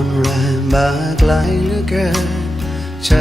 อนแรงบากไหลเหลือเกินใจ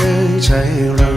เอ้ยใจเรา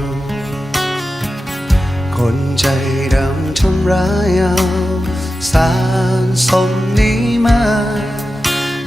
คนใจดำทำร้ายเอาสารสมนี้มา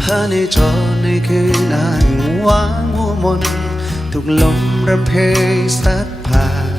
หาในจอในคืนนานวางหัวมนทุกลมรำเพยสัดผ่าน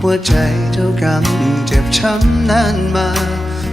หัวใจเจ้ากรรมเจ็บช้ำนานมา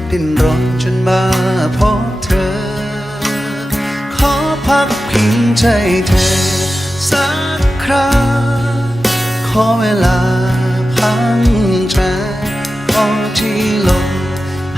ดิ้นรนจนมาพบเธอขอ พักพิงใจเธอ สักคราขอเวลาพังใจขอที่ลม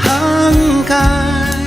ห่างกาย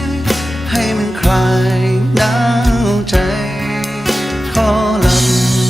ให้มันคลายหนาวใจ ขอล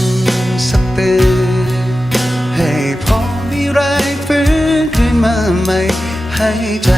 ำสักเตือนให้พอมีแรงฟื้นขึ้นมาใหม่ให้ใจ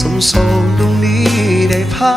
สมโสมตรงนี้ได้พัก